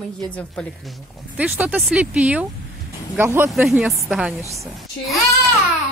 мы едем в поликлинику. Ты что-то слепил? Голодно не останешься.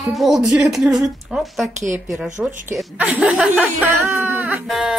Обалдеть лежит. Вот такие пирожочки.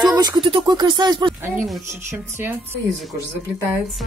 Тёмочка, ты такой красавец. Они лучше, чем те. Язык уже заплетается.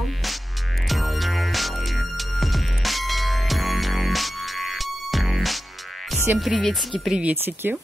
Всем приветики-приветики.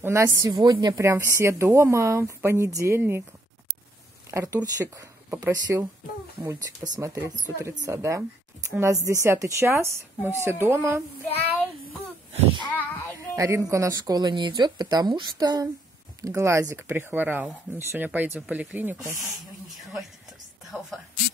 У нас сегодня прям все дома в понедельник. Артурчик попросил мультик посмотреть с утреца, да? У нас десятый час, мы все дома. Аринка на школу не идет, потому что глазик прихворал. Мы сегодня поедем в поликлинику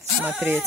смотреть.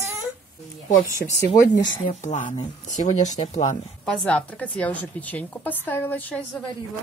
В общем, сегодняшние планы. Сегодняшние планы. Позавтракать я уже печеньку поставила, чай заварила.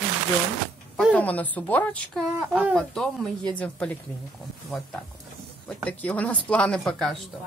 Ждем. Потом у нас уборочка, а потом мы едем в поликлинику. Вот так вот. Вот такие у нас планы пока что.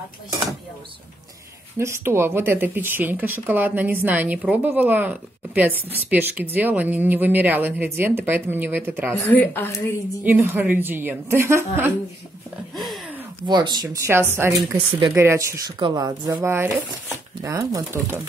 Ну что, вот эта печенька шоколадная, не знаю, не пробовала, опять в спешке делала, не, не вымеряла ингредиенты, поэтому не в этот раз. Ингредиенты. А, В общем, сейчас Аринка себе горячий шоколад заварит. Да, вот тут он.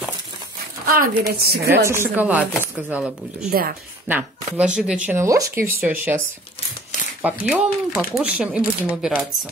А, горячий шоколад. Горячий шоколад, ты сказала, будешь. Да. На, ложи две чайные ложки и все, сейчас попьем, покушаем и будем убираться.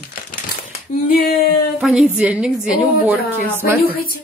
Нет. Понедельник, день О, уборки. да. Смотри. Понюхайте.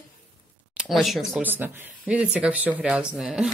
Очень вкусно. Видите, как все грязное?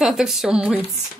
Надо все мыть.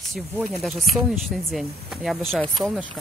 Сегодня даже солнечный день. Я обожаю солнышко.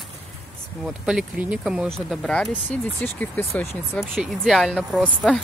Вот, поликлиника, мы уже добрались. И детишки в песочнице. Вообще идеально просто.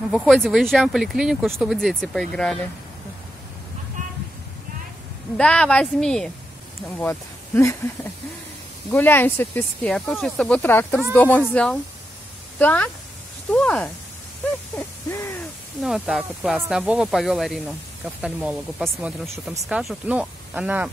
Выходим, выезжаем в поликлинику, чтобы дети поиграли. Да, возьми. Вот. Гуляемся в песке. А тут же с собой трактор с дома взял. Так? Что? Ну, вот так вот, классно. А Вова повел Арину к офтальмологу. Посмотрим, что там скажут. Ну, она...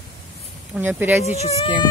У нее периодически...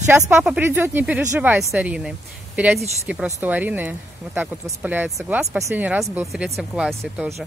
Сейчас папа придет, не переживай с Ариной. Периодически просто у Арины вот так вот воспаляется глаз. Последний раз был в третьем классе тоже.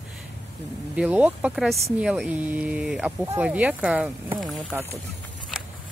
Белок покраснел и опухло века. Ну, вот так вот.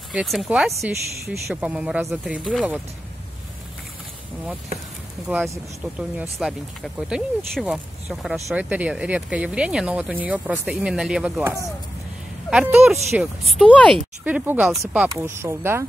В третьем классе еще, еще по-моему, раза три было. Вот, вот глазик что-то у нее слабенький какой-то. Ну, ничего, все хорошо. Это ред- редкое явление, но вот у нее просто именно левый глаз. Артурчик, стой! Перепугался, папа ушел, да?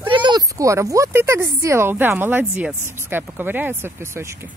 Придут скоро. Вот ты так сделал, да, молодец. Пускай поковыряется в песочке.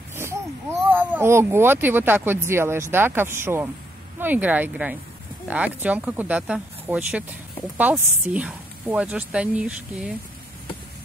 Ого, ты вот так вот делаешь, да, ковшом? Ну, играй, играй. Так, Тёмка куда-то хочет уползти. Вот же штанишки.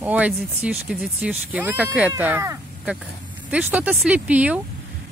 Ой, детишки, детишки, вы как это, как... Ты что-то слепил?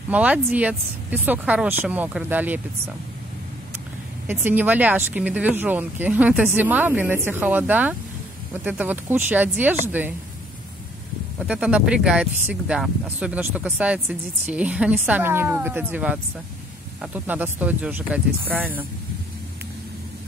Молодец. Песок хороший, мокрый, да, лепится. Эти неваляшки, медвежонки. Это зима, блин, эти холода. Вот это вот куча одежды. Вот это напрягает всегда. Особенно, что касается детей. Они сами не любят одеваться. А тут надо сто одежек одеть, правильно?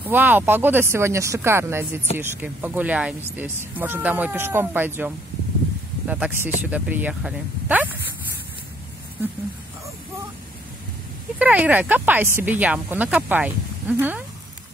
Вау, погода сегодня шикарная, детишки. Погуляем здесь. Может, домой пешком пойдем. На такси сюда приехали. Так? Играй, играй. Копай себе ямку, накопай. Мгм.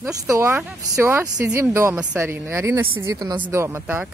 Ну что, все, сидим дома с Ариной. Арина сидит у нас дома, так?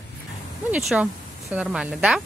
Ну ничего, все нормально, да?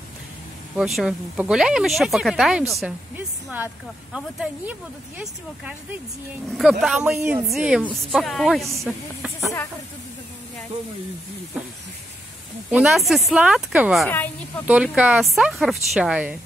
В общем, погуляем еще, покатаемся. без сладкого. А вот они будут есть его каждый день. Кота мы едим, успокойся. Будете сахар туда добавлять. У нас и сладкого, только сахар в чае.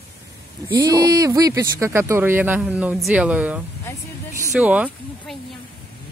И выпечка, которую я ну, делаю. А Все. не поем.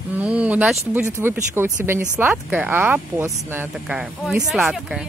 Ну, значит, будет выпечка у тебя не сладкая, а постная такая, Ой, не сладкая.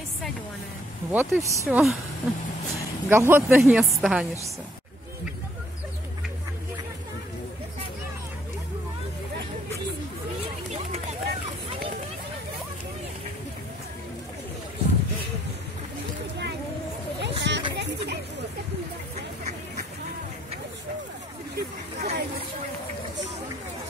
Вот и все. Голодно не останешься.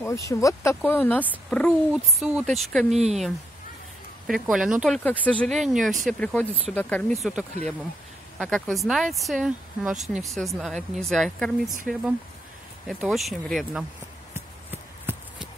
В общем, вот такой у нас пруд с уточками. Прикольно. Но только, к сожалению, все приходят сюда кормить уток хлебом. А как вы знаете, может не все знают, нельзя их кормить хлебом. Это очень вредно.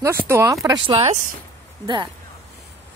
Ну что, прошлась? Да.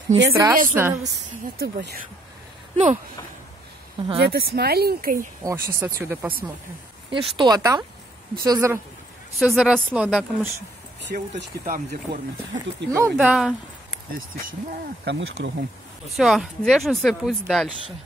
Не я страшно? высоту большую. Ну, Ага. где-то с маленькой. О, сейчас отсюда посмотрим. И что там? Все, зар... Все заросло, да, камыш? Все уточки там, где кормят. Тут никого Ну нет. Здесь тишина, камыш кругом. Все, держим свой путь дальше.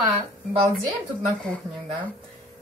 Мама, балдеем тут на кухне, да?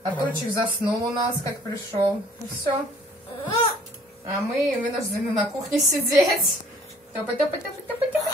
Артурчик заснул у нас, как пришел. Все. А мы вынуждены на кухне сидеть. Топай, топай, топай, топай, топай.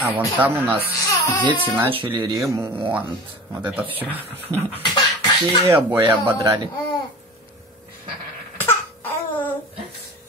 А вон там у нас дети начали ремонт. Вот это все. Все обои ободрали.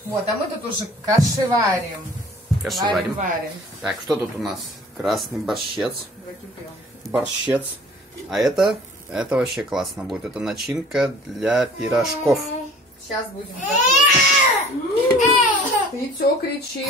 Вот, а мы тут уже каши варим. Каши Варим, варим. Так, что тут у нас? Красный борщец. Закипел. Борщец. А это, это вообще классно будет. Это начинка для пирожков. Сейчас будем готовить. Ты чё кричишь?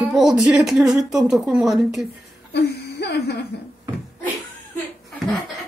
Обалдеть, лежит там такой маленький.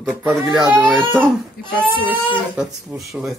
Кто-то подглядывает там. И подслушивает. Подслушивает.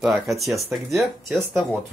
Так, а тесто где? Тесто вот.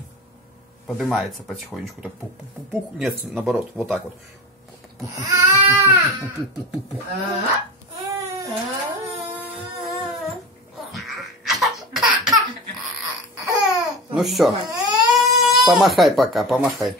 Поднимается потихонечку. Так пух-пух-пух. Нет, наоборот, вот так вот. Ну все. Помахай пока, помахай.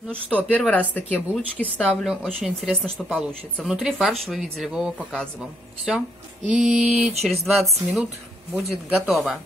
Ну что, первый раз такие булочки ставлю. Очень интересно, что получится. Внутри фарш вы видели, Вова показывал. Все. И через 20 минут будет готово.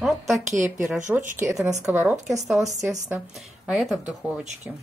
Вот такие пирожочки. Это на сковородке осталось тесто, а это в духовочке.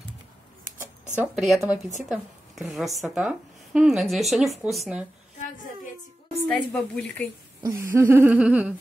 Все, приятного аппетита. Красота. М, Надеюсь, они вкусные. Как за 5 секунд стать бабулькой?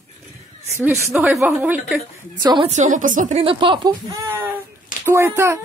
Смешной бабулька. Тёма, Тёма, посмотри на папу. Кто это?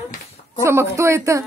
Тёма, кто это?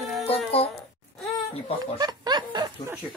Не похож. Артурчик.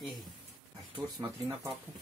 Эй, Артур, смотри на папу.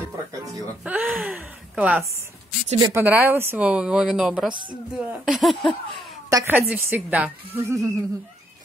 Не прокатило. Класс. Тебе понравился Вов- Вовин образ? Да. Так ходи всегда.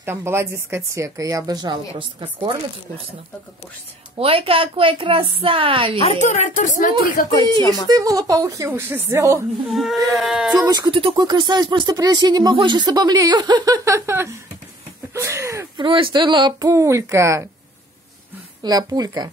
Там была дискотека. Я обожала просто, как кормят вкусно. Ой, какой красавец! Артур, Артур, смотри, Ух какой ты, Тёма. ты ему лопоухи уши сделал. Тёмочка, ты такой красавец, просто прелесть, я не могу, я сейчас обомлею. Просто лапулька. Лапулька.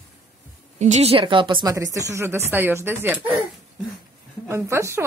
Иди в зеркало посмотри, ты ж уже достаешь до зеркала. Он пошел.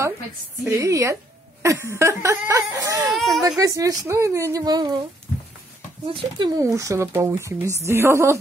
Привет. Он такой смешной, но я не могу. Зачем ты ему уши лопоухими сделал?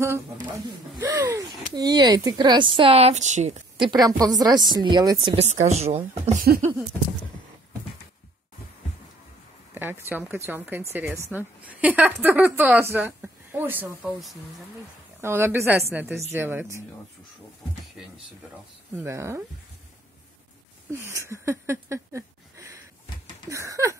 Ей, ты красавчик. Ты прям повзрослел, я тебе скажу. Так, Тёмка, Тёмка, интересно. И Артуру тоже. Уши лопоухи не забудь. А Он обязательно это сделает. Я не собирался. Да.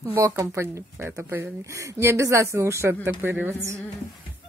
Боком под- это поверни. Не обязательно уши оттопыривать.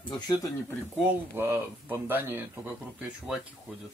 Вообще-то не прикол, а в бандане только крутые чуваки ходят.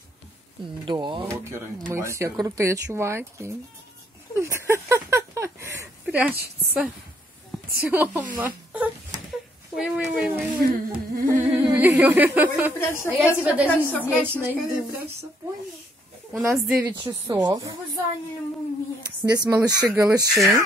Да. Рокеры, Мы все байкеры. крутые чуваки. Прячется. Тёма. Ой, ой, ой, ой, ой. А я тебя даже здесь найду. У нас 9 часов. Вы заняли мой место. Здесь малыши-голыши.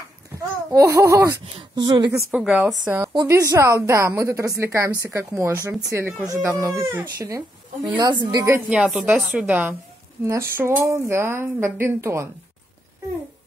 О, жулик испугался. Убежал, да. Мы тут развлекаемся как можем. Телек уже давно выключили. У нас беготня туда-сюда. Нашел, да, бадминтон.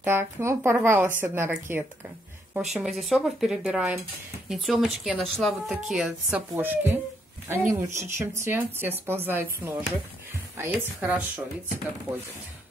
Так, ну порвалась одна ракетка. В общем, мы здесь обувь перебираем. И Тёмочке я нашла вот такие сапожки. Они лучше, чем те. Те сползают с ножек. А эти хорошо. Видите, как ходят.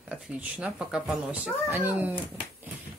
Отлично, пока поносит. Они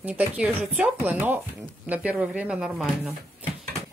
не- такие уже теплые, но на первое время нормально.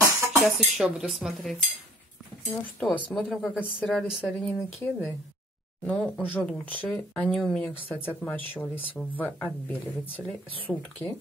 Сейчас еще буду смотреть. Ну что, смотрим, как отстирались оленины кеды. Ну, уже лучше. Они у меня, кстати, отмачивались в отбеливателе сутки.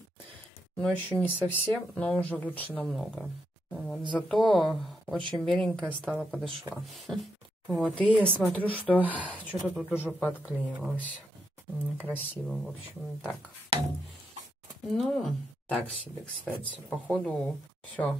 Но еще не совсем, но уже лучше намного. Вот. Зато очень беленькая стала подошла. Вот, и я смотрю, что что-то тут уже подклеивалось. Некрасиво, в общем, так. Ну, так себе, кстати. Походу, все.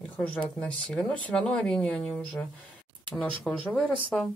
Их уже относили. Но все равно Арине они уже... Ножка уже выросла.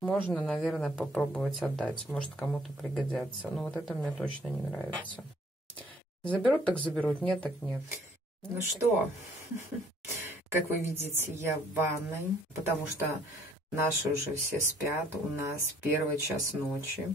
Можно, наверное, попробовать отдать. Может, кому-то пригодятся. Но вот это мне точно не нравится. Заберут, так заберут. Нет, так нет. Ну что, как вы видите, я в ванной, потому что наши уже все спят, у нас первый час ночи.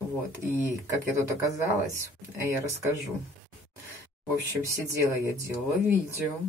Вот, и как я тут оказалась, я расскажу. В общем, сидела я, делала видео.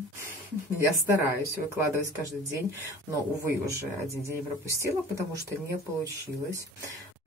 Я стараюсь выкладывать каждый день, но, увы, уже один день пропустила, потому что не получилось.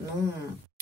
Ну,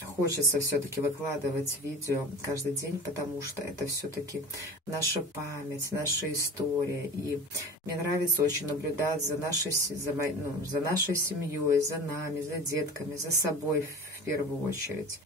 хочется все-таки выкладывать видео каждый день, потому что это все-таки наша память, наша история. И мне нравится очень наблюдать за нашей, за, моей, ну, за нашей семьей, за нами, за детками, за собой в первую очередь.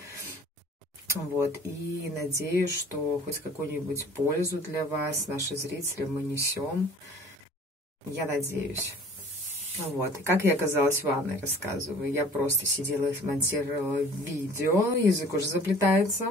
Вот, и надеюсь, что хоть какую-нибудь пользу для вас, наши зрители, мы несем. Я надеюсь. Вот, и как я оказалась в ванной, рассказываю. Я просто сидела и монтировала видео, язык уже заплетается.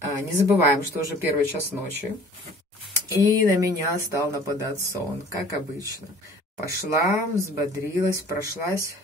А, не забываем, что уже первый час ночи. И на меня стал нападать сон, как обычно. Пошла, взбодрилась, прошлась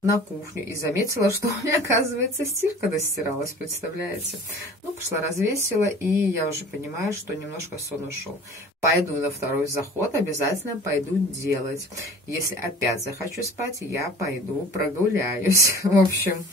на кухню и заметила, что у меня, оказывается, стирка достиралась, представляете? Ну, пошла развесила, и я уже понимаю, что немножко сон ушел. Пойду на второй заход, обязательно пойду делать. Если опять захочу спать, я пойду прогуляюсь. В общем,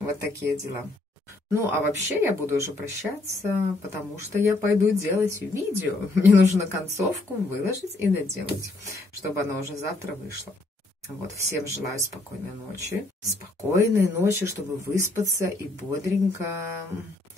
вот такие дела. Ну, а вообще я буду уже прощаться, потому что я пойду делать видео. Мне нужно концовку выложить и доделать, чтобы она уже завтра вышла. Вот, всем желаю спокойной ночи. Спокойной ночи, чтобы выспаться и бодренько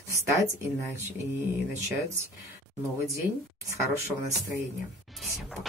встать и, нач и начать новый день с хорошего настроения. Всем пока.